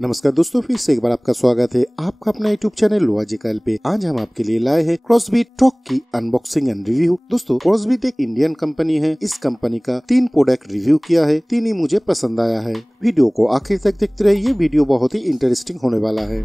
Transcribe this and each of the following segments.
नमस्कार दोस्तों, फिर से एक बार आपका स्वागत है आपका अपना यूट्यूब चैनल लॉजिकल पे। आज हम आपके लिए लाए हैं क्रॉसबीट टॉक की अनबॉक्सिंग एंड रिव्यू दोस्तों क्रॉसबीट एक इंडियन कंपनी है। इस कंपनी का तीन प्रोडक्ट रिव्यू किया है। तीन ही मुझे पसंद आया है। वीडियो को आखिर तक देखते रहिए। ये वीडियो बहुत ही इंटरेस्टिंग होने वाला है।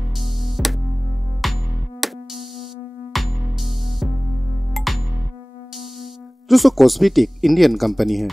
दोस्तों कॉस्बिट एक इंडियन कंपनी है।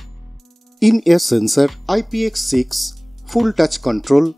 In air sensor IPX6 full touch control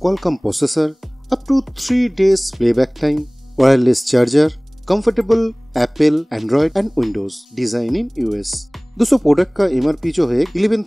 Qualcomm processor, up to 3 days playback time, wireless charger, comfortable Apple, Android and Windows, design in US. दोस्तों प्रोडक्ट का एम जो है इलेवन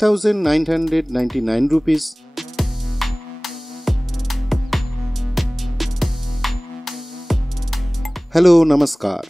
हेलो नमस्कार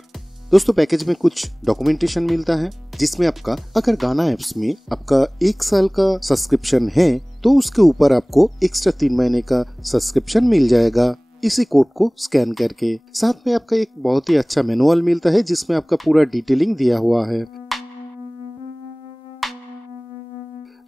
दोस्तों पैकेज में कुछ डॉक्यूमेंटेशन मिलता है जिसमें आपका अगर गाना एप्स में आपका एक साल का सब्सक्रिप्शन है तो उसके ऊपर आपको एक्स्ट्रा तीन महीने का सब्सक्रिप्शन मिल जाएगा। इसी कोड को स्कैन करके। साथ में आपका एक बहुत ही अच्छा मैनुअल मिलता है, जिसमें आपका पूरा डिटेलिंग दिया हुआ है।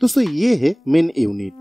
दोस्तों, ये है मेन यूनिट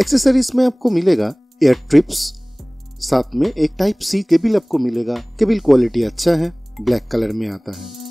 एक्सेसरीज में आपको मिलेगा एयर ट्रिप्स साथ में एक टाइप सी केबिल आपको मिलेगा। केबिल क्वालिटी अच्छा है ब्लैक कलर में आता है।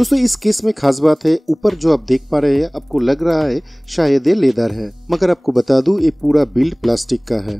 दोस्तों इस केस में खास बात है, ऊपर जो आप देख पा रहे हैं, आपको लग रहा है शायद ये लेदर है, मगर आपको बता दूँ, ये पूरा बिल्ड प्लास्टिक का है।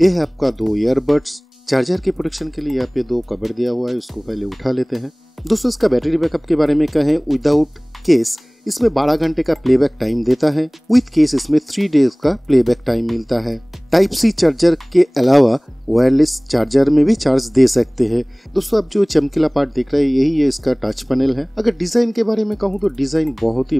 ये है आपका दो ईयरबड्स चार्जर के प्रोटेक्शन के लिए यहाँ पे दो कवर दिया हुआ है, उसको पहले उठा लेते हैं। दोस्तों, इसका बैटरी बैकअप के बारे में कहें विदाउट केस इसमें 12 घंटे का प्लेबैक टाइम देता है विथ केस इसमें थ्री डेज़ का प्लेबैक टाइम मिलता है। टाइप सी चार्जर के अलावा वायरलेस चार्जर में भी चार्ज दे सकते हैं। दोस्तों अब जो चमकीला पार्ट देख रहे हैं, यही है इसका टच पैनल है। अगर डिज़ाइन के बारे में कहूँ तो डिज़ाइन बहुत ही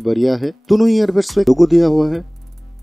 बढ़िया है। दोनों ईयरबड्स में लोगो दिया हुआ है।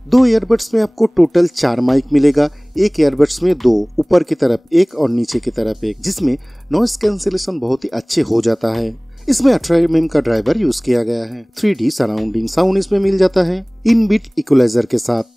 दो ईयरबड्स में आपको टोटल चार माइक मिलेगा। एक ईयरबड्स में दो, ऊपर की तरफ़ एक और नीचे की तरफ़ एक, जिसमें नॉइस कैंसिलेशन बहुत ही अच्छे हो जाता है। इसमें अठारह एम का ड्राइवर यूज़ किया गया है। थ्री सराउंडिंग साउंड इसमें मिल जाता है। इन बिट इक्वलाइजर के साथ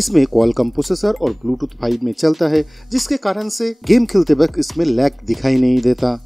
इसमें कॉल प्रोसेसर और ब्लूटूथ 5 में चलता है, जिसके कारण से गेम खेलते वक्त इसमें लैग दिखाई नहीं देता।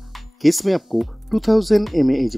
केस में आपको 2000 थाउज़ेंड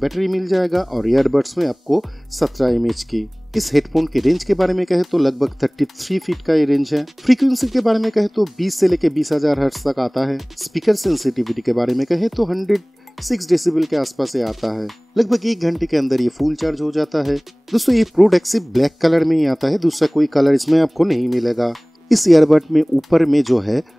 बैटरी मिल जाएगा और ईयरबड्स में आपको 17 एम की। इस हेडफोन के रेंज के बारे में कहे तो लगभग 33 फीट का ये रेंज है। फ्रीक्वेंसी के बारे में कहे तो 20 से लेके बीस हज़ार हर्ट्ज तक आता है। स्पीकर सेंसिटिविटी के बारे में कहे तो 100 सिक्स डेसिबल के आसपास ये आता है। लगभग एक घंटे के अंदर ये फुल चार्ज हो जाता है। दोस्तों, ये प्रोडक्ट सिर्फ़ ब्लैक कलर में ही आता है। दूसरा कोई कलर इसमें आपको नहीं मिलेगा। इस ईयरबड में ऊपर में जो है,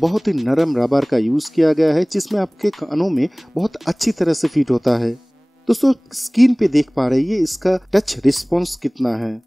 बहुत ही नरम रबर का यूज़ किया गया है, जिसमें आपके कानों में बहुत अच्छी तरह से फिट होता है। दोस्तों स्क्रीन पे देख पा रहे हैं इसका टच रिस्पॉन्स कितना है।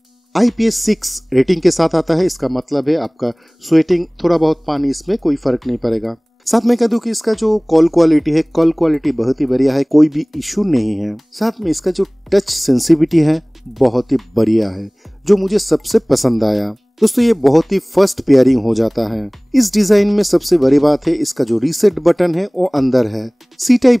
IPS सिक्स रेटिंग के साथ आता है। इसका मतलब है आपका स्वेटिंग थोड़ा बहुत पानी इसमें कोई फ़र्क नहीं पड़ेगा। साथ में कह दूँ कि इसका जो कॉल क्वालिटी है कॉल क्वालिटी बहुत ही बढ़िया है, कोई भी इशू नहीं है। साथ में इसका जो टच सेंसिटिविटी है, बहुत ही बढ़िया है, जो मुझे सबसे पसंद आया। दोस्तों, ये बहुत ही फ़र्स्ट पेयरिंग हो जाता है। इस डिज़ाइन में सबसे बड़ी बात है, इसका जो रीसेट बटन है, वो अंदर है। सी टाइप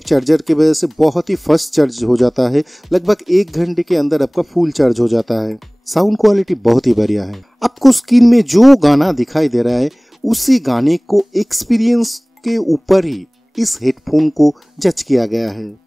चार्जर की वजह से बहुत ही फ़र्स्ट चार्ज हो जाता है। लगभग एक घंटे के अंदर आपका फुल चार्ज हो जाता है। साउंड क्वालिटी बहुत ही बढ़िया है। आपको स्क्रीन में जो गाना दिखाई दे रहा है, उसी गाने को एक्सपीरियंस के ऊपर ही इस हेडफोन को जज किया गया है।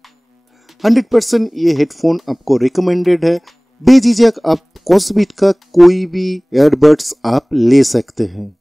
100% ये हेडफोन आपको रिकमेंडेड है। बेझिझक आप कॉस्बिट का कोई भी एयरबड्स आप ले सकते हैं।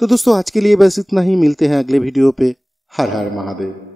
तो दोस्तों, आज के लिए बस इतना ही। मिलते हैं अगले वीडियो पे। हर हर महादेव।